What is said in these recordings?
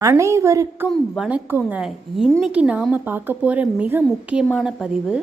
அனைவருக்கும் வணக்கங்க. இன்னைக்கு நாம் பார்க்க போகிற மிக முக்கியமான பதிவு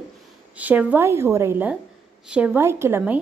செவ்வாய் ஹோரையில் செவ்வாய்க்கிழமை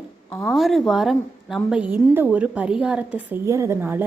ஆறு வாரம் நம்ம இந்த ஒரு பரிகாரத்தை செய்கிறதுனால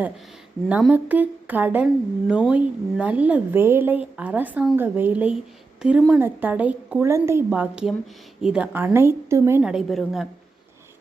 நமக்கு கடன் நோய் நல்ல வேலை அரசாங்க வேலை திருமண தடை குழந்தை பாக்கியம் இது அனைத்துமே நடைபெறுங்க.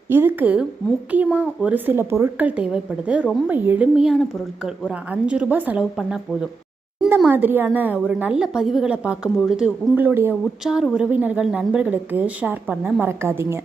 இதுக்கு முக்கியமாக ஒரு சில பொருட்கள் தேவைப்படுது. ரொம்ப எளிமையான பொருட்கள். ஒரு அஞ்சு ரூபாய் செலவு பண்ணால் போதும். இந்த மாதிரியான ஒரு நல்ல பதிவுகளை பார்க்கும் பொழுது உங்களுடைய உற்றார் உறவினர்கள் நண்பர்களுக்கு ஷேர் பண்ண மறக்காதீங்க.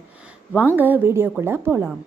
வாங்க வீடியோக்குள்ளே போகலாம்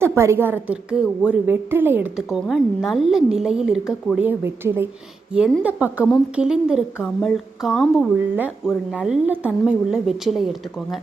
இந்த பரிகாரத்திற்கு ஒரு வெற்றிலை எடுத்துக்கோங்க. நல்ல நிலையில் இருக்கக்கூடிய வெற்றிலை. எந்த பக்கமும் கிழிந்திருக்காமல் காம்பு உள்ள ஒரு நல்ல தன்மை உள்ள வெற்றிலை எடுத்துக்கோங்க.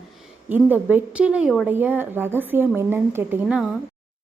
இந்த வெற்றிலையோடைய ரகசியம் என்னன்னு கேட்டிங்கன்னா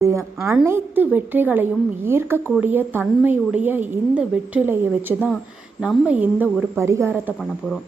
இது அனைத்து வெற்றிகளையும் ஈர்க்கக்கூடிய தன்மையுடைய இந்த வெற்றிலையை வச்சு தான் நம்ம இந்த ஒரு பரிகாரத்தை பண்ண போகிறோம்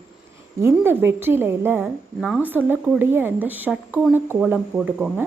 இந்த வெற்றிலையில் நான் சொல்லக்கூடிய இந்த ஷட்கோண கோலம் போட்டுக்கோங்க.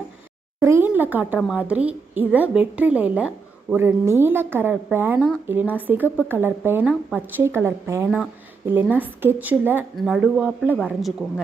ஸ்க்ரீனில் காட்டுற மாதிரி இதை வெற்றிலையில் ஒரு நீல கலர் பேனா இல்லைன்னா சிகப்பு கலர் பேனா பச்சை கலர் பேனா இல்லைன்னா ஸ்கெட்சில் நடுவாப்பில் வரைஞ்சிக்கோங்க.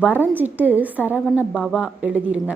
வரைஞ்சிட்டு சரவண பவா எழுதிருங்க.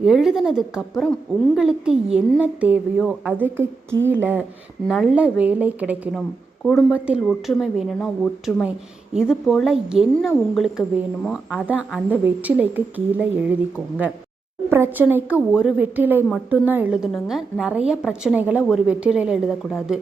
எழுதினதுக்கப்புறம் உங்களுக்கு என்ன தேவையோ அதுக்கு கீழே நல்ல வேலை கிடைக்கணும். குடும்பத்தில் ஒற்றுமை வேணும்னா ஒற்றுமை. இது போல் என்ன உங்களுக்கு வேணுமோ அதை அந்த வெற்றிலைக்கு கீழே எழுதிக்கோங்க. பிரச்சனைக்கு ஒரு வெற்றிலை மட்டும்தான் எழுதணுங்க. நிறைய பிரச்சனைகளை ஒரு வெற்றிலையில் எழுதக்கூடாது.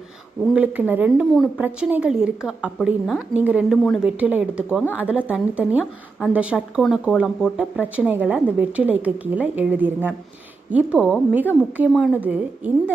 உங்களுக்கு ரெண்டு மூணு பிரச்சனைகள் இருக்குது அப்படின்னா நீங்கள் ரெண்டு மூணு வெற்றிலை எடுத்துக்கோங்க. அதில் தனித்தனியாக அந்த ஷட்கோண கோலம் போட்ட பிரச்சனைகளை அந்த வெற்றிலைக்கு கீழே எழுதிருங்க. இப்போது மிக முக்கியமானது இந்த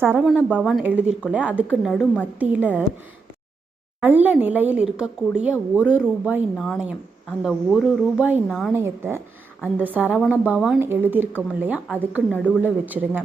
சரவண பவன் எழுதியிருக்கோல்ல அதுக்கு நடு மத்தியில் நல்ல நிலையில் இருக்கக்கூடிய ஒரு ரூபாய் நாணயம். அந்த ஒரு ரூபாய் நாணயத்தை அந்த சரவண பவான் எழுதியிருக்கோம் இல்லையா? அதுக்கு நடுவில் வச்சிருங்க.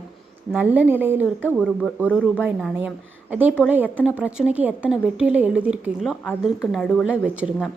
நல்ல நிலையில் இருக்க ஒரு ஒரு ரூபாய் நாணயம். அதே போல் எத்தனை பிரச்சனைக்கு எத்தனை வெற்றியில் எழுதியிருக்கீங்களோ அதுக்கு நடுவில் வச்சிருங்க.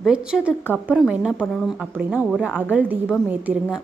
வச்சதுக்கப்புறம் என்ன பண்ணணும் அப்படின்னா ஒரு அகல் தீபம் ஏற்றிருங்க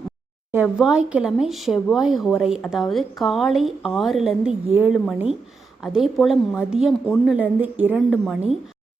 செவ்வாய்க்கிழமை செவ்வாய் ஹோரை அதாவது காலை ஆறுலேருந்து ஏழு மணி அதே போல் மதியம் ஒன்றுலேருந்து இரண்டு மணி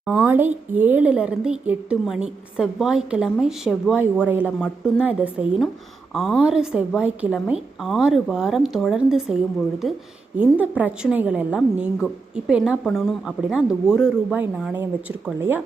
மாலை ஏழுலேருந்து எட்டு மணி. செவ்வாய்க்கிழமை செவ்வாய் உரையில் மட்டும்தான் இதை செய்யணும். ஆறு செவ்வாய்க்கிழமை ஆறு வாரம் தொடர்ந்து செய்யும் பொழுது இந்த பிரச்சனைகள் எல்லாம் நீங்கும். இப்போ என்ன பண்ணணும் அப்படின்னா அந்த ஒரு ரூபாய் நாணயம் வச்சுருக்கோம் இல்லையா?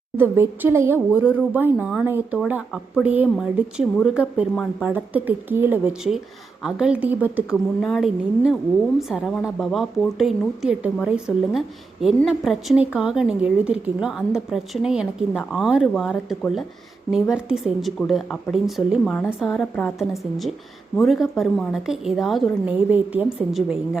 இந்த வெற்றிலையை ஒரு ரூபாய் நாணயத்தோட அப்படியே மடித்து முருகப்பெருமான் படத்துக்கு கீழே வச்சு அகல் தீபத்துக்கு முன்னாடி நின்று ஓம் சரவண பவா போட்டு நூற்றி எட்டு முறை சொல்லுங்கள் என்ன பிரச்சனைக்காக நீங்கள் எழுதியிருக்கீங்களோ அந்த பிரச்சனை எனக்கு இந்த ஆறு வாரத்துக்குள்ளே நிவர்த்தி செஞ்சு கொடு அப்படின்னு சொல்லி மனசார பிரார்த்தனை செஞ்சு முருகப்பெருமானுக்கு ஏதாவது ஒரு நெய்வேத்தியம் செஞ்சு வைங்க.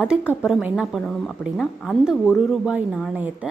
அதுக்கப்புறம் என்ன பண்ணணும் அப்படின்னா அந்த ஒரு ரூபாய் நாணயத்தை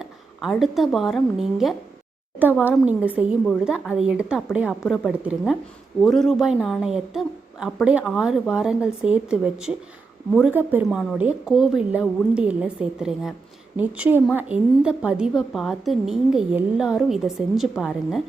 அடுத்த வாரம் நீங்கள் அடுத்த வாரம் நீங்கள் செய்யும் பொழுது அதை எடுத்து அப்படியே அப்புறப்படுத்திடுங்க ஒரு ரூபாய் நாணயத்தை அப்படியே ஆறு வாரங்கள் சேர்த்து வச்சு முருகப்பெருமானுடைய கோவிலில் உண்டியலில் சேர்த்துருங்க. நிச்சயமாக இந்த பதிவை பார்த்து நீங்கள் எல்லாரும் இதை செஞ்சு பாருங்கள்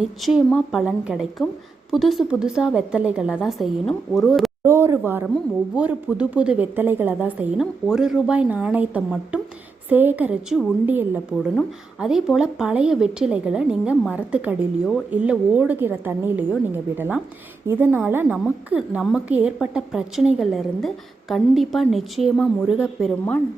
நிச்சயமாக பலன் கிடைக்கும். புதுசு புதுசாக வெத்தலைகளை தான் செய்யணும். ஒரு ஒரு ஒரு வாரமும் ஒவ்வொரு புது புது வெத்தலைகளை தான் செய்யணும். ஒரு ரூபாய் நாணயத்தை மட்டும் சேகரித்து உண்டியலில் போடணும். அதே போல் பழைய வெற்றிலைகளை நீங்கள் மரத்துக்கடியிலையோ இல்லை ஓடுகிற தண்ணியிலையோ நீங்கள் விடலாம். இதனால் நமக்கு நமக்கு ஏற்பட்ட பிரச்சனைகள்லேருந்து கண்டிப்பாக நிச்சயமாக முருகப்பெருமான்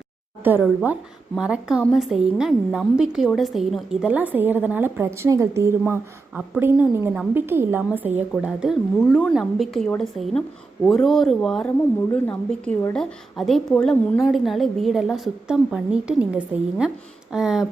தருள்வார் மறக்காம செய்யுங்க. நம்பிக்கையோட செய்யணும். இதெல்லாம் செய்யறதுனால பிரச்சனைகள் தீருமா? அப்படின்னு நீங்கள் நம்பிக்கை இல்லாமல் செய்யக்கூடாது. முழு நம்பிக்கையோட செய்யணும். ஒரு ஒரு வாரமும் முழு நம்பிக்கையோட அதே போல் முன்னாடி நாளே வீடெல்லாம் சுத்தம் பண்ணிட்டு நீங்கள் செய்யுங்க.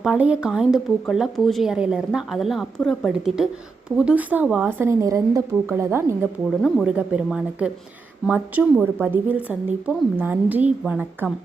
பழைய காய்ந்த பூக்கள்லாம் பூஜை அறையில் இருந்தால் அதெல்லாம் அப்புறப்படுத்திட்டு புதுசாக வாசனை நிறைந்த பூக்களை தான் நீங்கள் போடணும் முருகப்பெருமானுக்கு. மற்றும் ஒரு பதிவில் சந்திப்போம். நன்றி. வணக்கம்.